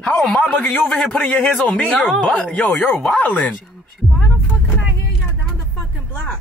How am I bugging? You over here putting your hands on me? No. You're butt. Yo, you're wildin'. Why the fuck can I hear y'all down the fucking block?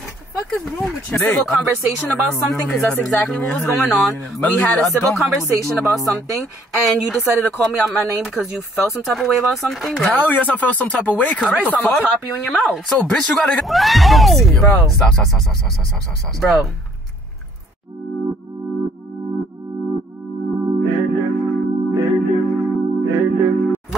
The fuck is wrong with you? They- civil I'm- conversation about Yo, something because that's exactly what was going on. yo, yo. We had a civil don't know what to conversation about something, and you decided to call me out my name because you felt some type of way about something. Like, Hell yes, I felt some type of way. Cause all right, what so the I'm gonna pop you in your mouth, So bitch, you gotta get. Whoa, bro. Stop, stop, stop, stop, stop, stop, stop, stop, stop. stop. bro.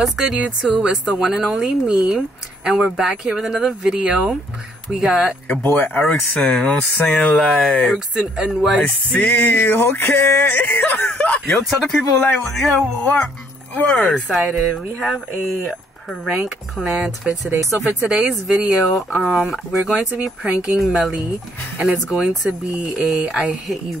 What's good, YouTube? It's the one and only me, and we're back here with another video. We got Your boy Erickson, you know I'm saying? Like, Erickson NYC. I see, okay. Yo, tell the people, like, yeah, what? Word. excited. We have a prank planned for today. So for today's video, um, we're going to be pranking Melly, and it's going to be a I hit you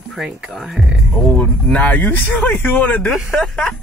prank on her. Oh, nah, you sure you wanna do that?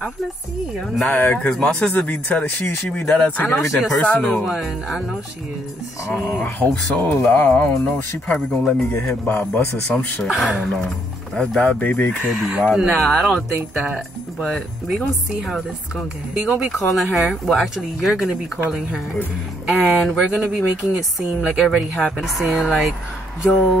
I wanna see. I wanna Nah, cause my sister be telling, she, she be that taking know she everything a personal. solid one. I know she is. She, Uh, I hope so. I, I don't know. She probably gonna let me get hit by a bus or some shit. I don't know. That that baby kid be wild. Nah, I don't think that. But we gonna see how this is gonna get. We gonna be calling her. Well, actually, you're gonna be calling her, and we're gonna be making it seem like it already happened. Saying like, "Yo,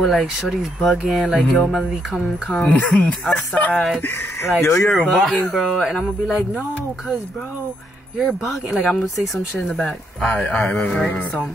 like Shorty's bugging. Like, yo, mm-hmm. Melody, come, come outside. Like, Yo, you're bugging, bro." And I'm gonna be like, "No, cause bro, you're bugging." Like, I'm gonna say some shit in the back. Alright, alright, wait, wait, wait, Right? So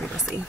we gonna see.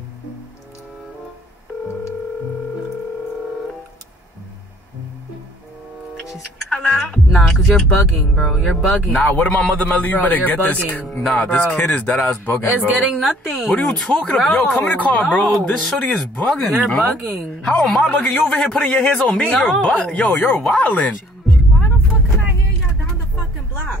Bugging, bro. You're bugging. Nah, what did my mother Melly? You Bro, better you're get this. Nah, Bro. this kid is dead ass bugging. it's bro. getting nothing. What are you talking about? Yo, come in the car, bro. This shorty is bugging, You're bro. bugging. How am I bugging? You over here putting your hands on me? No. You're butt. Yo, you're wildin'. Why the fuck can I hear y'all down the fucking block?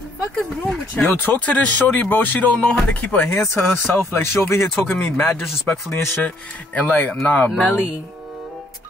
The fuck is wrong with you? Yo, talk to this shorty, bro. She don't know how to keep her hands to herself. Like she over here talking me mad disrespectfully and shit. And like, nah, bro. Melly,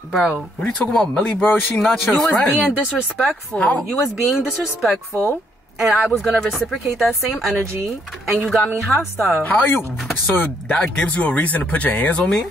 bro. What are you talking about, Melly, bro? She not your you was being disrespectful. How? You was being disrespectful, and I was gonna reciprocate that same energy, and you got me hostile. How you? So that gives you a reason to put your hands on me?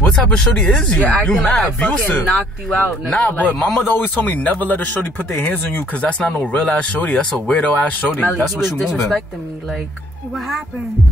What type of shorty is you? You're acting you like I mad fucking abusive. knocked you out. Nigga. Nah, like, but my mother always told me never let a shorty put their hands on you because that's not no real ass shorty. That's a weirdo ass shorty. Melly, that's what was you moving. disrespecting me. Like What happened?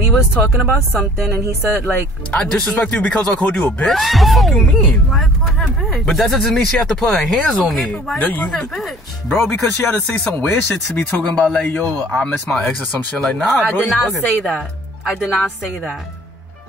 We was talking about something, and he said like I disrespect you because I called you a bitch? What the fuck you mean? Why you call her bitch? But that doesn't mean she have to put her hands on me. but why No, you call you- her bitch? Bro, because she had to say some weird shit to be talking about like, yo, I miss my ex or some shit. Like, nah, I bro, did not bugging. say that. I did not say that.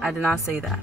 I did not say that.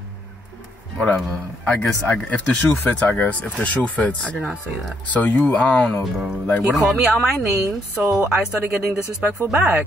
Whatever. I guess I, if the shoe fits, I guess if the shoe fits. I did not say that. So you, I don't know, bro. Like, He what called I- me out my name, so I started getting disrespectful back.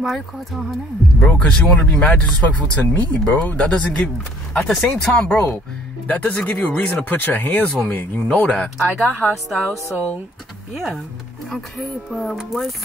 Why you call her her name? bro? Because she wanted to be mad disrespectful to me, bro. That doesn't give. At the same time, bro, that doesn't give you a reason to put your hands on me. You know that. I got hostile, so yeah. Okay, but what's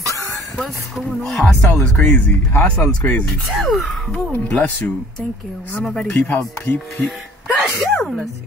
what's going on? Hostile is crazy. Hostile is crazy. Ooh, Bless you. thank you. I'm already. Peep how peep peep. Bless you.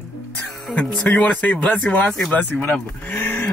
so you want to say bless you when I say bless you, whatever.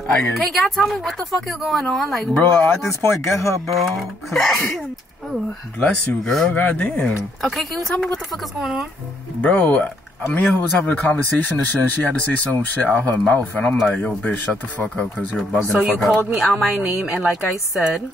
I get it. Can y'all tell me what the fuck is going on? Like, Bro, at this point, get her, bro. 'Cause- Bless you, girl. Goddamn. Okay, can you tell me what the fuck is going on? Bro, I me and her was having a conversation and shit, and she had to say some shit out her mouth, and I'm like, yo, bitch, shut the fuck up, cause you're bugging So the you fuck called up. me out my name, and like I said,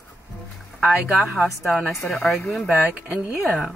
I got hostile and I started arguing back, and yeah.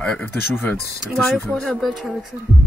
I- If the shoe fits. If the Why shoe you called fits. her bitch, Erickson?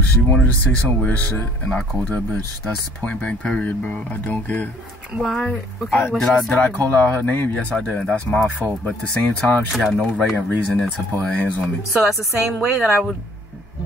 Bro, she wanted to say some weird shit, and I called her a bitch. That's point blank period, bro. I don't care. Why? Okay, I, did she I did I call out her name? Yes, I did. That's my fault. But at the same time, she had no right and reason to put her hands on me. So that's the same way that I would,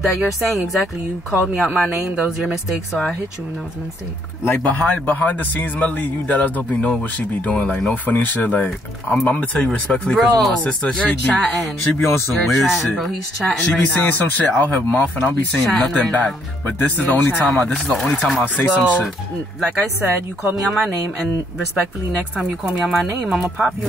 that you're saying exactly. You called me out my name. Those was your mistake, so I hit you, and that was my mistake. Like behind behind the scenes, Melly, you that us don't be knowing what she be doing. Like no funny shit. Like I'm, I'm gonna tell you respectfully because Bro, you're my sister. you're she be chatting. she be on some You're weird chatting, shit. bro. He's chatting She be right saying now. some shit out her mouth, and I'll be He's saying nothing right back. now. But this is You're the only time I this is the only time I'll say well, some shit. like I said, you called me out my name, and respectfully, next time you call me out my name, I'm gonna pop you.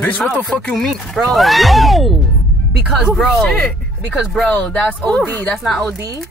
Bitch, your what the fuck you mean? bro? No, because Oh, bro, shit. Because bro, that's OD. That's not OD.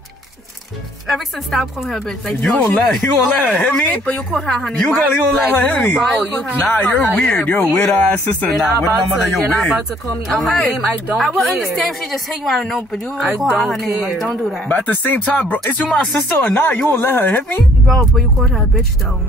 Erickson, stop calling her a bitch. Like You know gonna she- let- you gonna let her hit me? Okay, but you call her honey. You Why- gonna, you gonna let her hit me? bro, you Nah, you're her, weird. You're a weird ass sister. You're Nah, not with my mother, to. you're You're not weird. about to call me out my name. I don't. I would care. understand if she just hit you out of nowhere, but you I really call her don't name. Like, don't do that. But at the same time, bro, is you my sister or not? You won't let her hit me? Bro, but you called her a bitch though.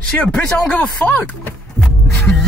She a bitch. I don't give a fuck.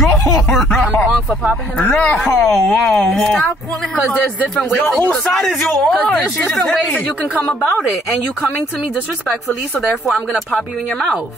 Yo, no. I'm wrong for popping him. No, whoa, whoa. Stop calling her. Because there's different ways. Yo, that whose side come- is you on? Because there's She different ways me. that you can come about it, and you coming to me disrespectfully, so therefore I'm gonna pop you in your mouth.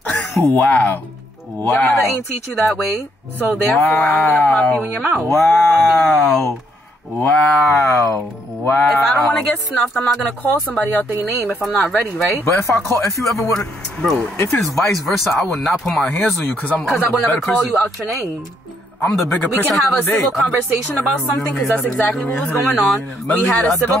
Wow. Wow. Your mother ain't teach you that way, so therefore I'm gonna pop you in your mouth. Wow. Wow. Wow. If I don't want to get snuffed, I'm not gonna call somebody out their name if I'm not ready, right? But if I call, if you ever would, bro, if it's vice versa, I would not put my hands on you because I'm. Because I will never call person. you out your name. I'm the bigger We can have a the civil day. conversation about something because that's exactly what was going on. We had a civil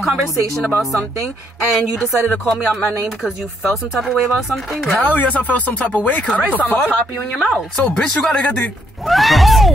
conversation about something, and you decided to call me out my name because you felt some type of way about something. Like, Hell yes, I felt some type of way. Cause all right, so the I'm gonna pop you in your mouth, So bitch, you gotta get the.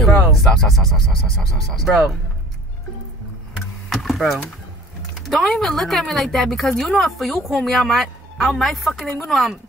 bro. Stop! Stop! Stop! Stop! Stop! Stop! Stop! Stop! Stop! stop. Bro. Bro. Don't even look at me like that because you know if you call me out my out my fucking name, you know I'm.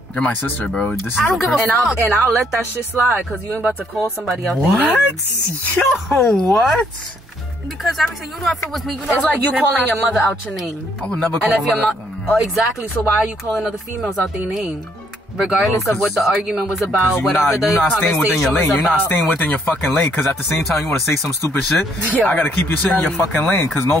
You're my sister, bro. This is. I don't give a person- And I'll Fuck. and I'll let that shit slide because you ain't about to call somebody out their. What? Yo, what? Because everything you know if it was me, you know. It's like you pimp calling your mother out your name. I would never call And if my your mother- mom, oh, exactly. So why are you calling other females out their name, regardless No, of what the argument was about, whatever not, the you're not conversation staying within your lane. You're not staying within your fucking lane. Cause at the same time, you want to say some stupid shit. Yo, I gotta keep your shit in your fucking lane. Cause no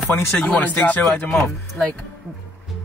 funny shit. You want to stay shit out your mouth. Like,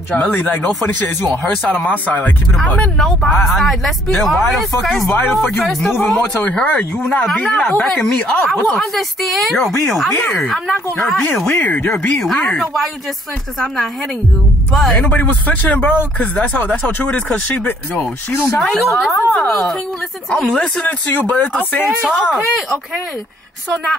drop. Melly, like no funny shit. Is you on her side or my side? Like keep it a I'm buck. in nobody's side. Let's be Then why the honest. fuck you? Why of the fuck you moving all, more to her? You not I'm you're not not moving- backing me up. I What will understand. You're being I'm not- weird. I'm not gonna You're lie. being weird. You're being weird. I don't know why you just flinched because I'm not hitting you, but Ain't nobody was flinching, bro. Cause that's how that's how true it is. Cause she been yo, she don't. can be you listen to me? Can you listen to I'm me? listening to you, but at the okay, same time, okay, okay. So now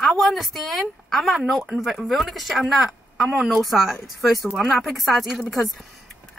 I will understand. I'm not no real nigga shit. I'm not. I'm on no sides. First of all, I'm not picking sides either because,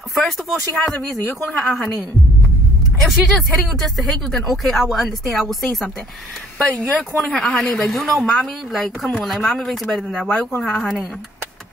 first of all, she has a reason. You're calling her out her name. If she just hitting you just to hit you, then okay, I will understand. I will say something. But you're calling her out her name. Like you know, mommy. Like come on, like mommy raised you better than that. Why you calling her out her name?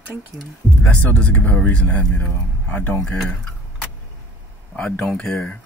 Thank you. that still doesn't give her a reason to hit me though. I don't care. I don't care.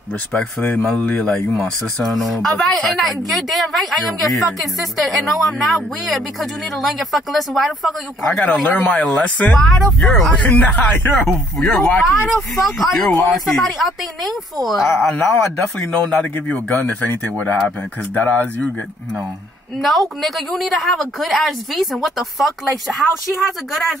Respectfully, Melody, like you my sister and all. All right, and I, you- you're damn right. I am your weird, fucking sister, weird, and no, I'm not weird weird, because you need to learn your fucking lesson. Why the fuck are you? I gotta learn my lesson. Why the fuck You're are you- nah, you're you're Yo, wacky. Why the fuck are You're you calling wacky. somebody out their name for? I, I now I definitely know not to give you a gun if anything would have happened. Cause that eyes you get no. no, nigga, you need to have a good ass reason. What the fuck? Like how she has a good ass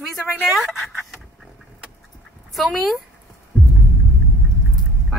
reason right now? Feel me?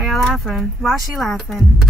Why y'all laughing? Why she laughing?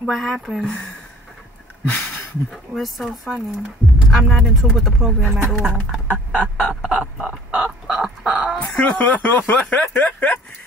what happened? What's so funny? I'm not in tune with the program at all.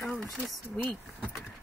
Oh, she's weak.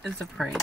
It's a prank.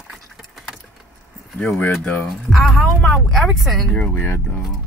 You're weird though. Uh, how am I, Erickson? You're weird though.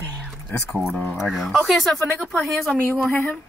Damn. It's cool though. I guess. Okay, so if a nigga put hands on me, you gonna hit him?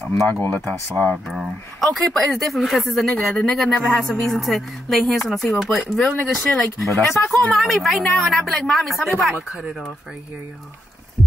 I'm not gonna let that slide, bro. Okay, but it's different because it's a nigga. The nigga never has a reason to lay hands on a female. But real nigga shit, like if I call female, mommy right now and I be like, mommy, I tell me think I'm why. gonna cut it off right here, y'all.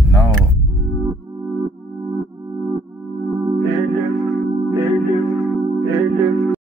No. It is, it is, it is,